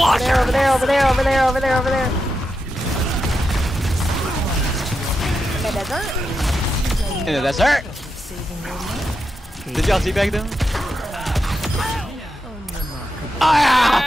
Watch There, over there, over there, over there, over there, over there. In the desert? In the desert. Did y'all see back them? Oh yeah!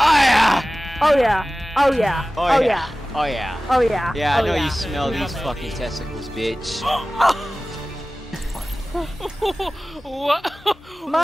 Oh yeah! Oh yeah. Oh yeah. Oh, Oh yeah. yeah. Oh yeah. Oh yeah. Yeah, I Oh, know yeah. you smell these fucking testicles, bitch. What?